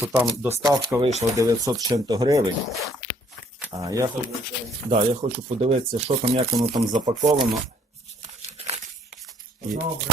що там доставка вийшла 900 з чим-то гривень. А я, да, я хочу подивитися, що там, як воно там запаковано. І- Добре.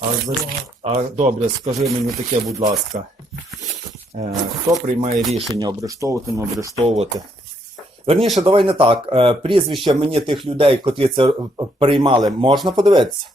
А, а добре, скажи мені таке, будь ласка. Е, хто приймає рішення обрештовувати, не обрештовувати? Верніше, давай не так. Е, прізвище мені тих людей, котрі це е, приймали, можна подивитися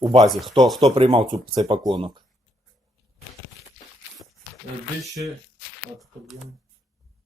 у базі, хто, хто приймав цю, цей пакунок? Е, Більше от, один,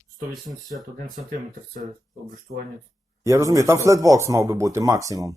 181 сантиметр це облаштування. Я розумію, там флетбокс мав би бути максимум.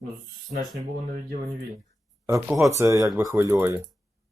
Ну, значить не було на відділенні вільних. Е, Кого це якби хвилює?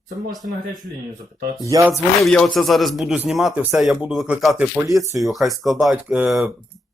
Це можете на гарячу лінію запитати. Я дзвонив, я оце зараз буду знімати, все, я буду викликати поліцію, хай складають е,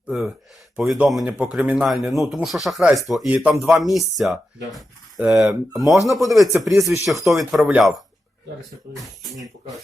е, повідомлення по кримінальне, ну тому що шахрайство, і там два місця. Да. Е, можна подивитися прізвище, хто відправляв? Зараз я подивлюсь, що мені покажу.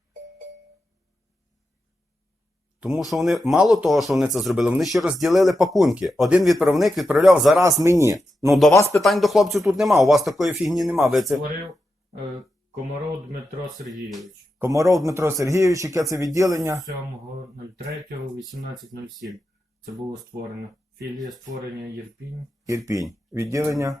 Тому що вони мало того, що вони це зробили, вони ще розділили пакунки. Один відправник відправляв зараз мені. Ну до вас питань до хлопців тут нема. У вас такої фігні нема. Ви це Створив е, Комаров Дмитро Сергійович. Комаров Дмитро Сергійович, яке це відділення? 7.03.18.07. Це було створено. Філія створення Єрпінь. Ірпінь. Відділення,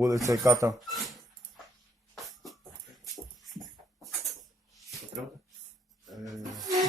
вулиця яка там.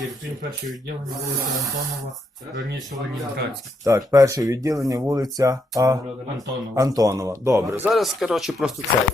Єрпінь перше відділення, вулиця Антонова. Раніше Ленінградська. Так, перше відділення, вулиця А. Антонова. Антонова. Добре. Зараз, коротше, просто це.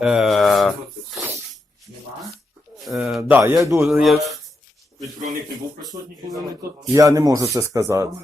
Е, е, да, я йду. Я, Відправник не був присутній, коли ми тут. я не можу це сказати.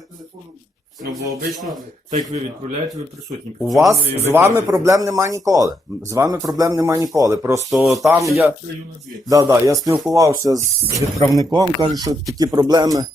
Ну, бо обично, так як ви відправляєте, ви присутні. У вас з вами проблем нема ніколи. З вами проблем нема ніколи. Просто там я. Да, да, я спілкувався з відправником, каже, що такі проблеми.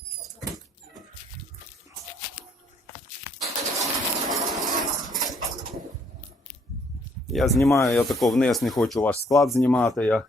Я знімаю, я тако вниз не хочу ваш склад знімати. Я...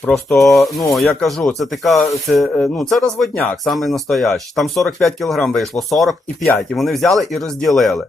Просто, ну, я кажу, це така, це, е, ну, це розводняк, саме настоящий. Там 45 кг вийшло, 40 і вони взяли і розділили.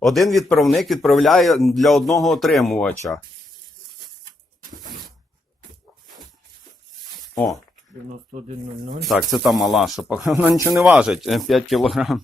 Один відправник відправляє для одного отримувача. О, 91.00. так, це та мала, що вона нічого не важить, е, 5 кілограм.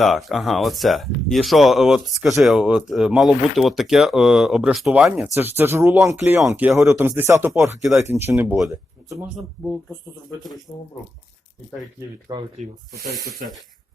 Так, ага, оце. І що, от скажи, от, е, мало бути от таке е, обрештування? Це ж це ж рулон клейонки. Я говорю, там з 10-го порха кидайте нічого не буде. Ну, Це можна було просто зробити ручну обробку. І так як є відправити його. Отак це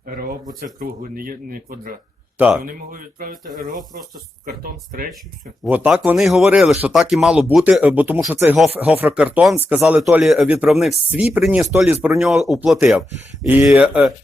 РО, бо це круглий, не, не квадрат. Так. Вони могли відправити РО просто з картон стреч і все. Отак вони й говорили, що так і мало бути, е, бо тому що цей гоф, гофрокартон, сказали, то лі відправник свій приніс, то лі про нього уплатив. І, е,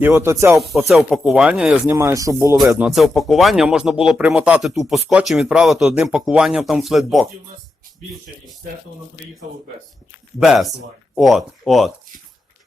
і от оце, оце опакування, я знімаю, щоб було видно. Це опакування можна було примотати тупо скотчем, відправити одним пакуванням там флетбок. У нас більше, ніж це, то воно приїхало без. Без. От, от.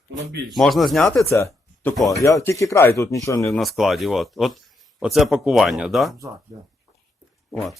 Воно більше. Можна зняти це? Тако. Я тільки край, тут нічого не на складі. От, от. Оце пакування, так? Да? Да. От.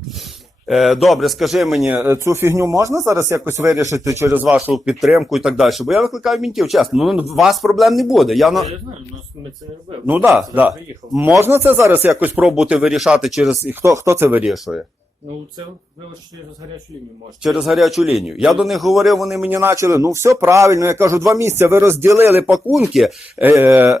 Е, добре, скажи мені, е, цю фігню можна зараз якось вирішити через вашу підтримку і так далі? Бо я викликаю мінтів, чесно. Ну, у вас проблем не буде. Я, на... Я знаю, нас ми це не робили. Ну так, да, да. Можна це зараз якось пробувати вирішати через. і Хто, хто це вирішує? Ну, це вилучити через гарячу лінію можна. Через гарячу лінію. Я до них говорив, вони мені почали. Ну, все правильно. Я кажу, два місяці ви розділили пакунки. Е,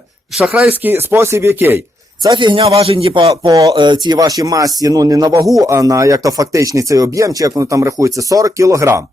шахрайський спосіб який? Ця фігня важить типа, по е, цій вашій масі, ну не на вагу, а на як то фактичний цей об'єм, чи як воно там рахується, 40 кілограм.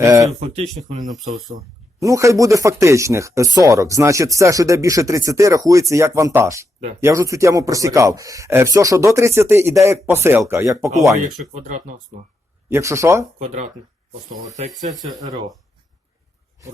Е, фактичних вони написали що. ну, хай буде фактичних е, 40. Значить, все, що йде більше 30, рахується як вантаж. Да. Я вже цю тему просікав. Е, все, що до 30, іде як посилка, як пакування. якщо квадратна основа. Якщо що? Квадратна основа. Так це це РО.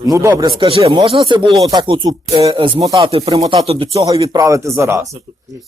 Ну добре, скажи, можна це було отак оцю е, е, змотати, примотати до цього і відправити зараз?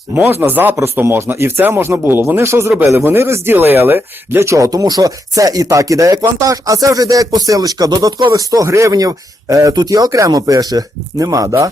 Можна, запросто можна. І в це можна було. Вони що зробили? Вони розділили. Для чого? Тому що це і так іде як вантаж, а це вже йде як посилочка. Додаткових 100 гривнів. Е, тут є окремо пише. Нема, да?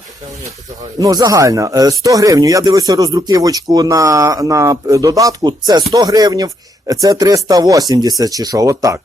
Ну, загальна. Е, 100 гривень. Я дивився роздруківочку на, на е, додатку. Це 100 гривнів, це 380 чи що, от так.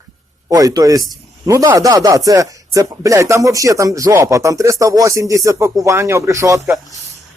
Ой, то есть, ну да, да, да, це, це, блядь, там вообще там жопа, там 380 пакування, обрешотка.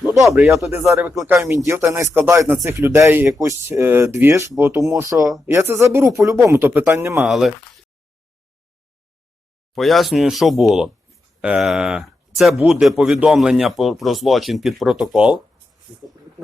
Ну добре, я тоді зараз викликаю мінтів, та не складають на цих людей якусь е, двіж, бо тому що я це заберу по-любому, то питань нема, але пояснюю, що було. Е, це буде повідомлення про, про злочин під протокол.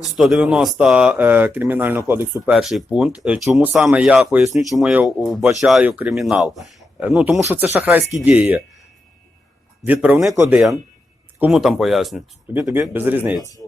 190 е, Кримінального кодексу перший пункт. Е, Чому саме я поясню, чому я вбачаю кримінал? Е, Ну, тому що це шахрайські дії. Відправник один. Кому там пояснюють? Тобі тобі без різниці.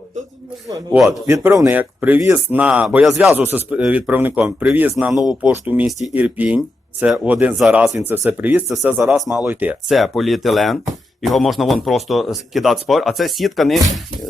От, відправник привіз на, бо я зв'язувався з е, відправником, привіз на нову пошту в місті Ірпінь. Це один зараз він це все привіз, це все зараз мало йти. Це поліетилен. Його можна вон просто кидати спор, а це сітка не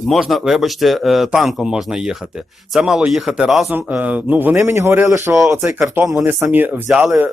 можна, вибачте, е, танком можна їхати. Це мало їхати разом. Ну вони мені говорили, що оцей картон вони самі взяли.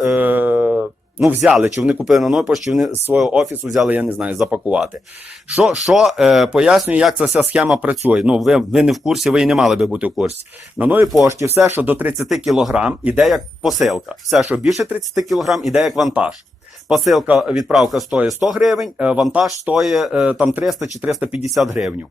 Ну, взяли, чи вони купили на новій пошті, чи вони з свого офісу взяли, я не знаю, запакувати. Що, що е, пояснюю, як ця вся схема працює. Ну, ви, ви не в курсі, ви і не мали би бути в курсі. На новій пошті все, що до 30 кілограм, іде як посилка. Все, що більше 30 кілограм, іде як вантаж. Посилка, відправка стоїть 100 гривень, е, вантаж стоїть е, там 300 чи 350 гривень.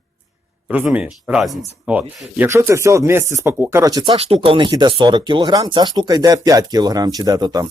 Розумієш, разниця. От. Якщо це все вместе спаку. Коротше, ця штука у них іде 40 кілограм, ця штука йде 5 кілограм, чи де-то там.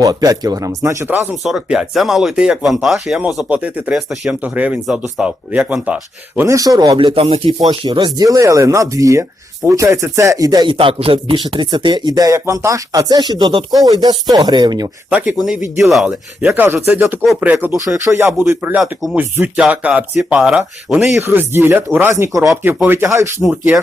От, 5 кілограм. Значить, разом 45. Це мало йти як вантаж, я мав заплатити 300 з чим-то гривень за доставку, як вантаж. Вони що роблять там на тій пошті? Розділили на дві. Получається, це іде і так, уже більше 30 іде як вантаж, а це ще додатково йде 100 гривень, так як вони відділали. Я кажу, це для такого прикладу, що якщо я буду відправляти комусь зуття, капці, пара, вони їх розділять у різні коробки, повитягають шнурки,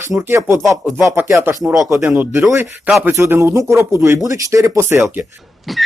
шнурки по два, два пакета шнурок один у другий, капець один в одну коробку, другу, і буде чотири посилки.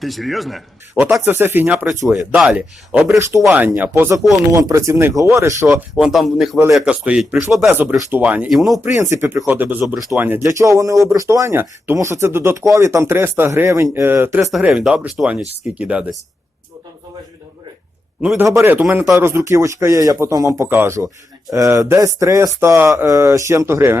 Ты серьезно? Отак ця вся фігня працює. Далі обрештування. По закону вон працівник говорить, що вон там в них велика стоїть. Прийшло без обрештування, і воно в принципі приходить без обрештування. Для чого вони обрештування? Тому що це додаткові там 300 гривень, е, 300 гривень, да, обрештування чи скільки йде десь. Ну там залежить від габариту. Ну, від габариту, у мене та роздруківочка є, я потім вам покажу. Е, десь 300 е, з чим-то гривень.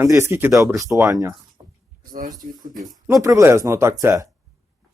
Андрій, скільки йде обрештування? Залежить від кубів. Ну, приблизно так це.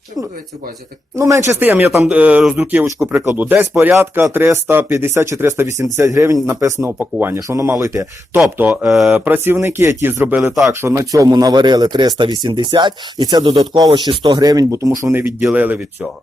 Що подивиться в базі? Так Ну, менше з тим, я там е, роздруківочку прикладу. Десь порядка 350 чи 380 гривень написано опакування, що воно мало йти. Тобто е, працівники ті зробили так, що на цьому наварили 380, і це додатково ще 100 гривень, бо тому що вони відділили від цього.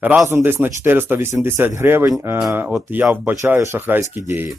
Разом десь на 480 гривень, е, от я вбачаю шахрайські дії.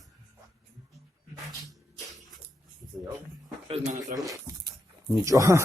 Нічого.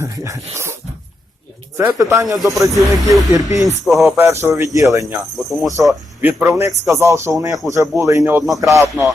Це питання до працівників Ірпінського першого відділення, бо тому що відправник сказав, що у них вже були і неоднократно,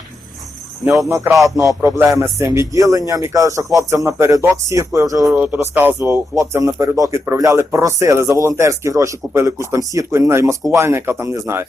неоднократно проблеми з цим відділенням. І каже, що хлопцям напередок сітку, я вже от розказував, хлопцям напередок відправляли, просили за волонтерські гроші, купили якусь там сітку, не знаю, маскувальна, яка там не знаю.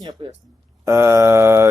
ні, поясню. Е,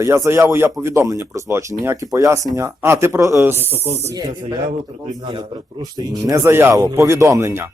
я заяву, я повідомлення про злочин, ніякі пояснення. А, ти про е, Протокол прийняття заяви про кримінальне правопорушення. не заяву, повідомлення. повідомлення.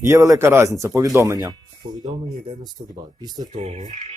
Є велика різниця, повідомлення. Повідомлення йде на 102. Після того,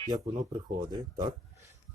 як воно приходить, так?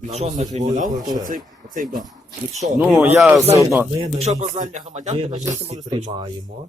Якщо на кримінал, то цей, цей да. Якщо Ну, я все одно. Якщо базальні базальня громадян, то місці може приймаємо,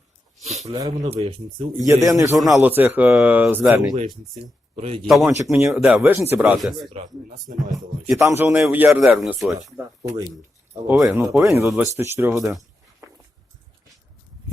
відправляємо на вижницю. Єдиний журнал оцих е, звернень. у вижниці. Проїдіть. Талончик мені де? В вижниці брати? Брати. У нас немає талончика. І там же вони в ЄРДР внесуть. Повинні. Повинні, ну, повинні до 24 годин.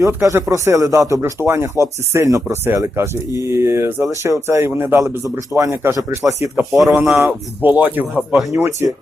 І от каже, просили дати обрештування, хлопці сильно просили, каже. І залишив це, і вони дали без обрештування. Каже, прийшла сітка порвана в болоті, в багнюці.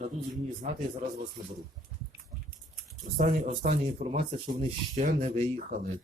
Дадуть мені знати, я зараз вас наберу. Остання інформація, що вони ще не виїхали.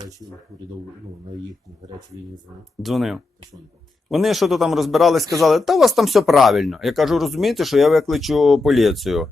На гарячій урядову, ну, на їхню гарячу лінію дзвонив. Дзвонив. Вони? Що то там розбирали, сказали, та у вас там все правильно. Я кажу, розумієте, що я викличу поліцію.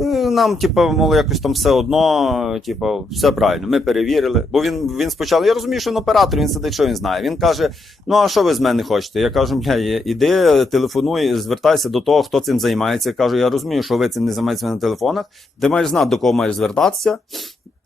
Е, Нам, типу, мало якось там все одно, типу, все правильно. Ми перевірили. Бо він, він спочатку, я розумію, що він оператор, він сидить, що він знає. Він каже: ну а що ви з мене хочете? Я кажу, бля, іди, телефонуй, звертайся до того, хто цим займається. Я кажу, я розумію, що ви цим не займаєтеся на телефонах. Ти маєш знати, до кого маєш звертатися.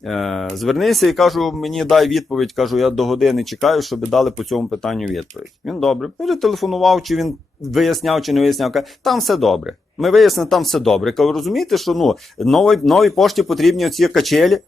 Е, звернися і кажу, мені дай відповідь. Кажу, я до години чекаю, щоб дали по цьому питанню відповідь. Він добре. Перетелефонував, чи він виясняв, чи не виясняв. Каже, там все добре. Ми вияснили, там все добре. Кажу, розумієте, що ну, новій, новій пошті потрібні оці качелі.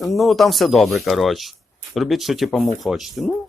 Ну, там все добре, коротше. Робіть, що типу, хочете. Ну.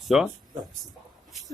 Все?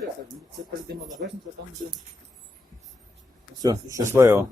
Це, це перейдемо на верхню, там буде. Все, щасливо.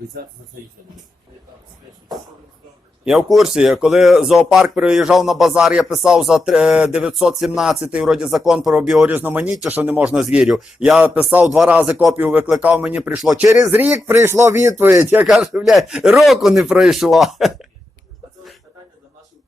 Я в курсі. Я Коли зоопарк приїжджав на базар, я писав за е, 917 вроді закон про біорізноманіття, що не можна звірів. Я писав два рази копію, викликав, мені прийшло. Через рік прийшло відповідь. Я кажу, блядь, року не пройшло. А це питання до нашої.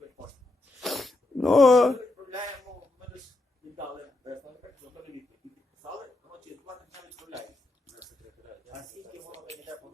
Ну, Відправляємо, ми ж віддали, наприклад, зробили відповідь. Підписали, ну через два тижні відправляємо на секретаріат. А скільки воно йде по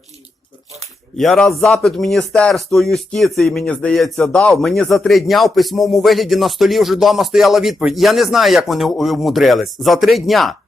такій Укрпошті? Я раз запит в Міністерство юстиції, мені здається, дав. Мені за три дня в письмовому вигляді на столі вже вдома стояла відповідь. Я не знаю, як вони вмудрились. За три дня.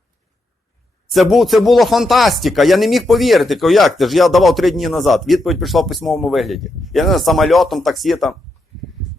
Це, був, це була фантастика. Я не міг повірити. Кажу, як ти ж я давав три дні назад. Відповідь прийшла в письмовому вигляді. Я не знаю, самольотом, таксі там.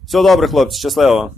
Все добре, хлопці, щасливо.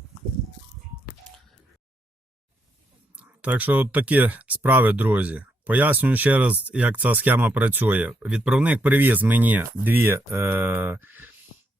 Так що такі справи, друзі. Пояснюю ще раз, як ця схема працює. Відправник привіз мені дві, е,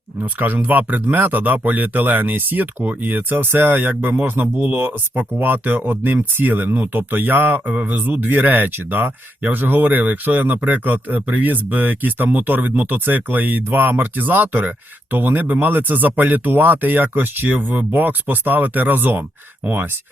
ну скажімо, два предмета, да, поліетилен і сітку, і це все якби можна було спакувати одним цілим. Ну, тобто я е, везу дві речі. Да? Я вже говорив, якщо я, наприклад, е, привіз би якийсь там мотор від мотоцикла і два амортизатори, то вони би мали це запалітувати якось чи в бокс поставити разом. Ось.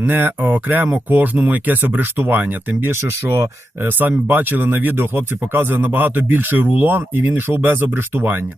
Не окремо кожному якесь обрештування. Тим більше, що е, самі бачили на відео, хлопці показували набагато більший рулон, і він йшов без обрештування.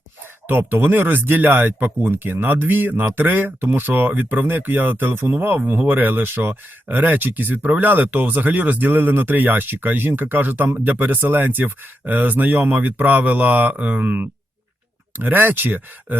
Тобто вони розділяють пакунки на дві, на три, тому що відправник я телефонував, говорили, що речі якісь відправляли, то взагалі розділили на три ящика. І жінка каже, там для переселенців е, знайома відправила. Речі е,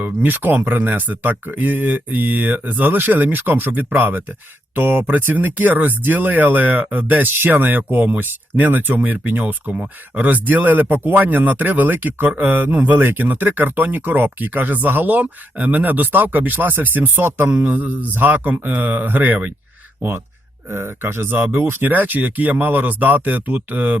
мішком принесли, так і, і залишили мішком, щоб відправити. То працівники розділили десь ще на якомусь, не на цьому ірпіньовському, розділили пакування на три великі е, ну, великі, на три картонні коробки. І каже, загалом е, мене доставка обійшлася в 700 там з гаком е, гривень. От. Е, Каже, за беушні речі, які я мала роздати тут е,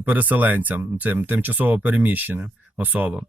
переселенцям, цим тимчасово переміщеним особам.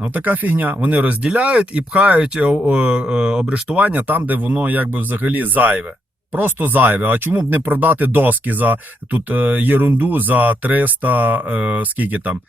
Ну, така фігня. Вони розділяють і пхають е, обрештування там, де воно якби взагалі зайве. Просто зайве. А чому б не продати доски за тут е, єрунду за 300, е, скільки там,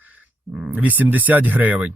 80 гривень.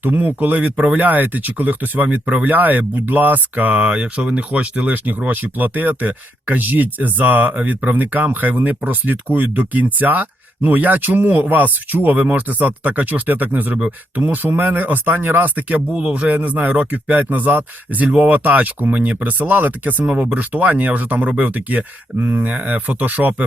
Тому, коли відправляєте, чи коли хтось вам відправляє, будь ласка, якщо ви не хочете лишні гроші платити, кажіть за відправникам, хай вони прослідкують до кінця. Ну я чому вас вчу, ви можете сказати, так а чого ж ти так не зробив? Тому що у мене останній раз таке було вже я не знаю років 5 назад. Зі Львова тачку мені присилали таке саме в обрештуванні. Я вже там робив такі е, фотошопи,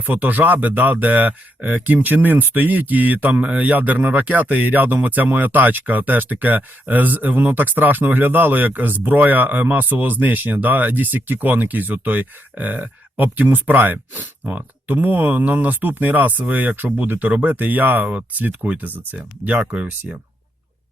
фотожаби, да, де е, Кім Чен Ін стоїть, і там е, ядерна ракета, і рядом оця моя тачка. Теж таке з- воно так страшно виглядало, як зброя масового знищення. Да, Дісіктікон якийсь от той. Е, Optimus Prime. От. Тому на наступний раз ви, якщо будете робити, я от слідкуйте за цим. Дякую всім.